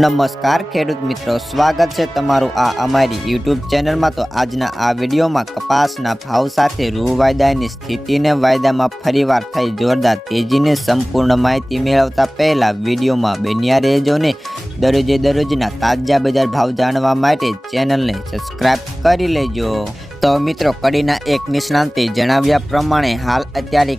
નમસ્કાર ખેડૂત મિત્રો, સ્વાગત છે તમારું આ અમારી યુટ્યુબ ચેનલમાં. તો આજના આ વિડીયોમાં કપાસના ભાવ સાથે રૂ વાયદાની સ્થિતિને વાયદામાં ફરીવાર થઈ જોરદાર તેજીને સંપૂર્ણ માહિતી મેળવતા પહેલાં વિડીયોમાં બન્યા રહેજો ને. દરરોજે દરરોજના તાજા બજાર ભાવ જાણવા માટે ચેનલને સબસ્ક્રાઈબ કરી લેજો. તો મિત્રો, કડીના એક નિષ્ણાંતે જણાવ્યા પ્રમાણે, હાલ અત્યારે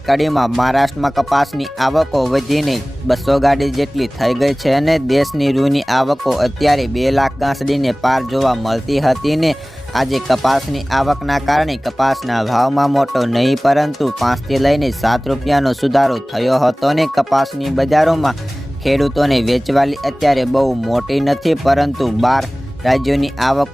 કડીમાં મહારાષ્ટ્રમાં કપાસની આવકો વધીને બસો ગાડી જેટલી થઈ ગઈ છે અને દેશની રૂની આવકો અત્યારે બે લાખ ગાંસડીને પાર જોવા મળતી હતી ને આજે કપાસની આવકના કારણે કપાસના ભાવમાં મોટો નહીં, પરંતુ પાંચથી લઈને સાત રૂપિયાનો સુધારો થયો હતો ને કપાસની બજારોમાં ખેડૂતોને વેચવાલી અત્યારે બહુ મોટી નથી, પરંતુ બાર રાજ્યોની આવક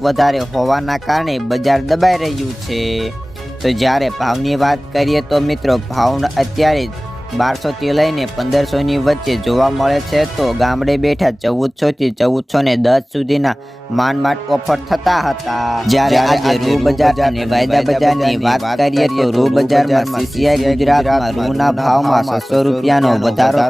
વધારે હોવાના કારણે બજાર દબાઈ રહ્યું છે. તો જ્યારે ભાવની વાત કરીએ તો મિત્રો ભાવ અત્યારે બારસોથી લઈને પંદરસોની વચ્ચે જોવા મળે છે તો ગામડે બેઠા ચૌદસોથી ચૌદસો ને દસ સુધીના માંડ માંડ ઓફર થતા હતા. જ્યારે આજે રૂ બજાર અને વાયદા બજારની વાત કરીએ તો રૂ બજારમાં સીસીઆઈ ગુજરાતમાં રૂના ભાવમાં છસો રૂપિયાનો વધારો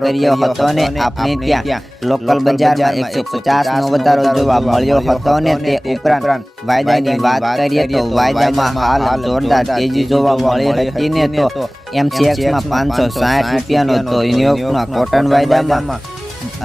કર્યો હતો ને આપણે ત્યાં લોકલ બજારમાં એકસો પચાસ નો વધારો જોવા મળ્યો હતો ને તે ઉપરાંત વાયદાની વાત કરીએ તો વાયદામાં હાલ જોરદાર તેજી જોવા મળી હતી ને તો એમસીએક્સમાં પાંચસો સાઠ રૂપિયાનો તો ન્યુયોર્કના કોટન વાયદામાં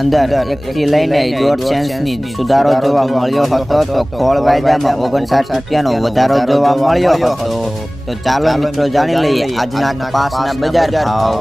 અંદર એકથી લઈને દોઢ સેન્સની સુધારો જોવા મળ્યો હતો તો ખોળ વાયદામાં ઓગણસાઠ રૂપિયાનો વધારો જોવા મળ્યો હતો. તો ચાલો મિત્રો જાણી લઈએ આજના કપાસના બજાર ભાવ.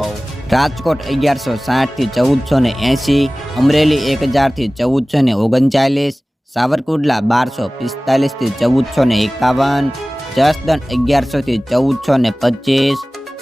રાજકોટ અગિયારસો સાઠથી ચૌદસો ને એંસી અમરેલી એક હજારથી ચૌદસો ને ઓગણચાલીસ સાવરકુંડલા બારસો પિસ્તાલીસથી ચૌદસો ને એકાવન જસદણ અગિયારસોથી ચૌદસો ને પચીસ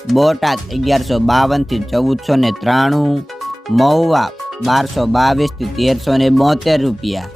બોટાદ અગિયારસો બાવનથી ચૌદસો ને ત્રાણું, મહુવા બારસો બાવીસથી તેરસો ને બોતેર રૂપિયા.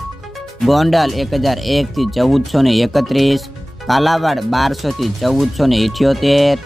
ગોંડલ એક હજાર એકથી ચૌદસો ને એકત્રીસ, કાલાવાડ બારસોથી ચૌદસો ને ઇઠ્યોતેર,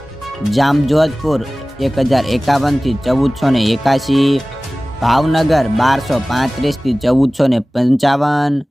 જામજોધપુર એક હજાર એકાવનથી ચૌદસો ને એકાશી, ભાવનગર બારસો પાંત્રીસથી ચૌદસો ને પંચાવન,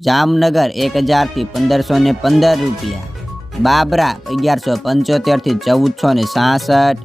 જામનગર એક હજારથી પંદરસો ને પંદર રૂપિયા. બાબરા, અગિયારસો પંચોતેરથી ચૌદસો ને સાસઠ.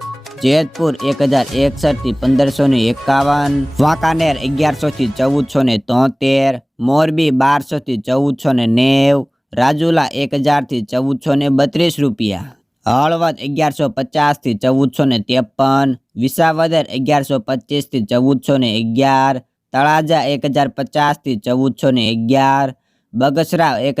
જેતપુર, એક હજાર એકસઠથી પંદરસો ને એકાવન. વાંકાનેર અગિયારસોથી ચૌદસો ને તોતેર. મોરબી બારસોથી ચૌદસો ને નેવ. રાજુલા, એક હજારથી ચૌદસો ને બત્રીસ રૂપિયા. હળવદ, અગિયારસો પચાસથી ચૌદસો ને ત્રેપન. વિસાવદર, અગિયારસો પચીસથી ચૌદસો ને અગિયાર. તળાજા, એક હજાર પચાસથી ચૌદસો ને અગિયાર. બગસરા એક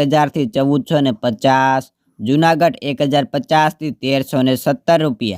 હજારથી ચૌદસો ને પચાસ. જુનાગઢ એક હજાર પચાસથી તેરસો ને સત્તર રૂપિયા.